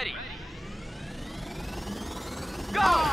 Ready. Go!